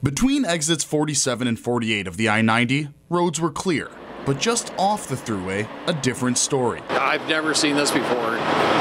Between exits 47 and 48 of the I 90, roads were clear. But just off the thruway, a different story. I've never seen this before.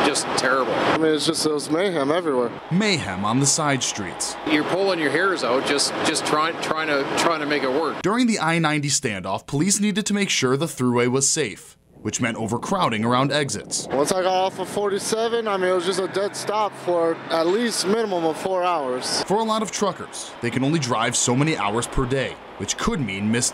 Just terrible. I mean, it's just it was mayhem everywhere. Mayhem on the side streets. You're pulling your hairs out, just just trying trying to trying to make it work. During the I 90 standoff, police needed to make sure the thruway was safe which meant overcrowding around exits. Once I got off of 47, I mean, it was just a dead stop for at least minimum of four hours. For a lot of truckers, they can only drive so many hours per day, which could mean missed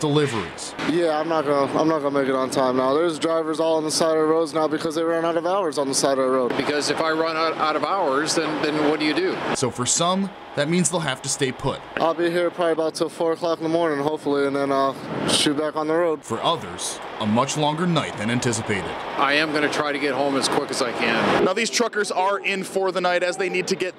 deliveries. Yeah, I'm not gonna, I'm not gonna make it on time now. There's drivers all on the side of the roads now because they ran out of hours on the side of the road. Because if I run out, out of hours, then then what do you do? So for some, that means they'll have to stay put. I'll be here probably about till four o'clock in the morning, hopefully, and then I'll shoot back on the road. For others, a much longer night than anticipated. I am going to try to get home as quick as I can. Now, these truckers are in for the night as they need to get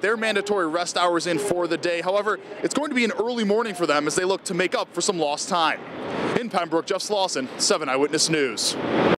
their mandatory rest hours in for the day. However, it's going to be an early morning for them as they look to make up for some lost time. In Pembroke, Jeff Slauson, 7 Eyewitness News.